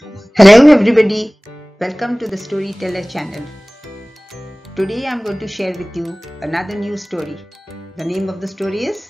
Hello everybody, welcome to the Storyteller channel. Today I'm going to share with you another new story. The name of the story is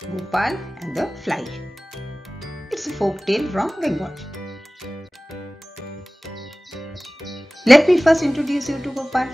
Gopal and the Fly. It's a folk tale from Bengal. Let me first introduce you to Gopal.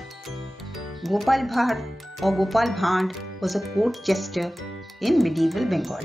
Gopal Bhar or Gopal Bhand was a court jester in medieval Bengal.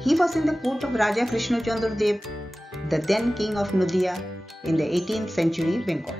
He was in the court of Raja Krishna Chandra Dev the then king of Nadia in the 18th century Bengal.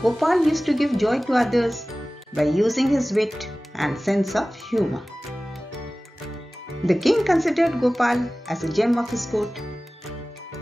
Gopal used to give joy to others by using his wit and sense of humor. The king considered Gopal as a gem of his court.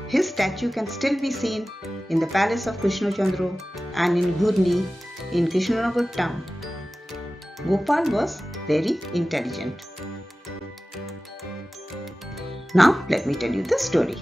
His statue can still be seen in the palace of Krishnachandra and in Ghurni in Krishnanagar town. Gopal was very intelligent. Now let me tell you the story.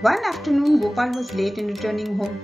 One afternoon, Gopal was late in returning home.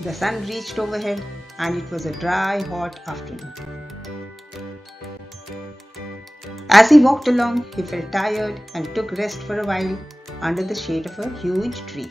The sun reached overhead and it was a dry, hot afternoon. As he walked along, he felt tired and took rest for a while under the shade of a huge tree.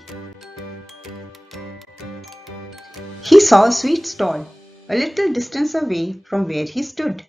He saw a sweet stall a little distance away from where he stood.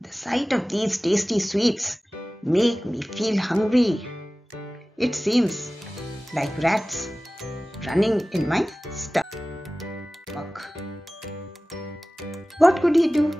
The sight of these tasty sweets make me feel hungry, it seems like rats running in my stomach. What could he do?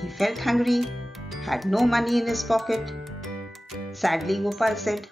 He felt hungry, had no money in his pocket. Sadly, Gopal said,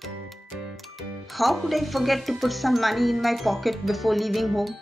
How could I forget to put some money in my pocket before leaving home?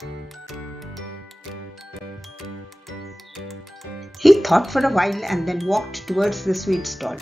He thought for a while and then walked towards the sweet stall.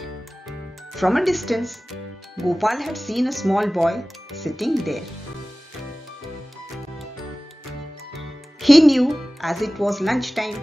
From a distance, Gopal had seen a small boy sitting there. He knew as it was lunchtime,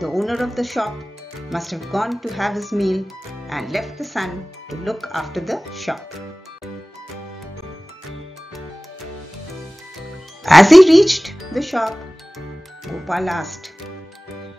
the owner of the shop must have gone to have his meal and left the son to look after the shop. As he reached the shop, Gopal asked,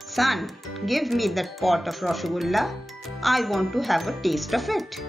Son, give me that pot of Rasgulla. I want to have a taste of it.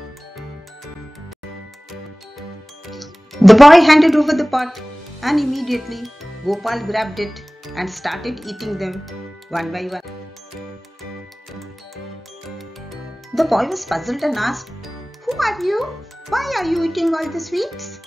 The boy handed over the pot and immediately Gopal grabbed it and started eating them one by one. The boy was puzzled and asked, Who are you? Why are you eating all the sweets?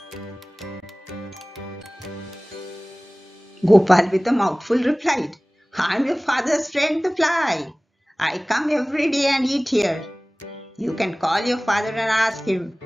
Gopal with a mouthful replied, I'm your father's friend the fly. I come every day and eat here. You can call your father and ask him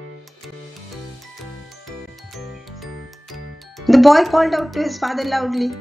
boy called out to his father loudly,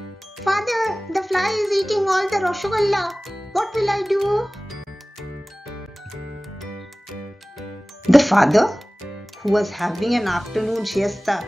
Father, the fly is eating all the Rasgulla. What will I do? The father, who was having an afternoon siesta,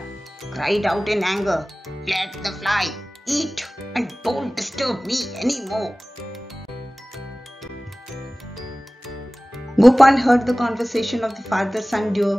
cried out in anger, Let the fly eat and don't disturb me anymore. Gopal heard the conversation of the father son duo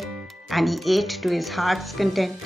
and he ate to his heart's content.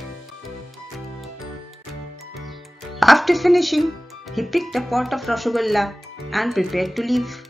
After finishing, he picked a pot of Rasgulla and prepared to leave.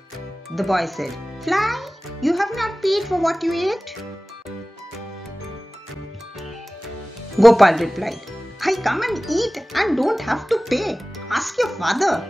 The boy said, Fly, you have not paid for what you ate. Gopal replied, I come and eat and don't have to pay. Ask your father.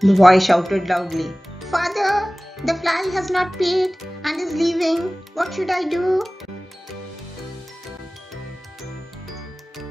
The boy shouted loudly, Father, the fly has not paid and is leaving. What should I do?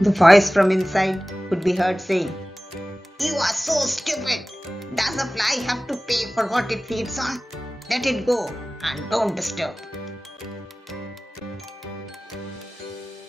The voice from inside could be heard saying, You are so stupid! Does a fly have to pay for what it feeds on? Let it go and don't disturb.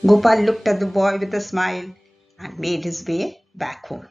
Gopal looked at the boy with a smile and made his way back home.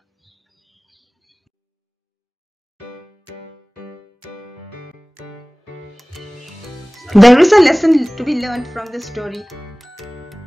There is a lesson to be learned from this story.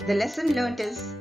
The lesson learned is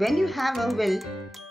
when you have a will,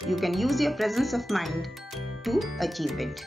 you can use your presence of mind to achieve it.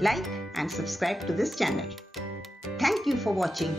Like and subscribe to this channel. Thank you for watching.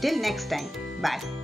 Till next time. Bye.